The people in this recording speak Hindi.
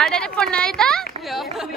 Are they for Naida? Yeah.